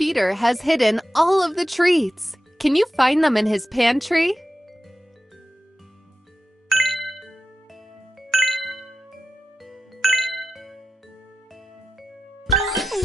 Peter has hidden all of the treats. Can you find them in his pantry?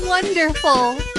Wonderful!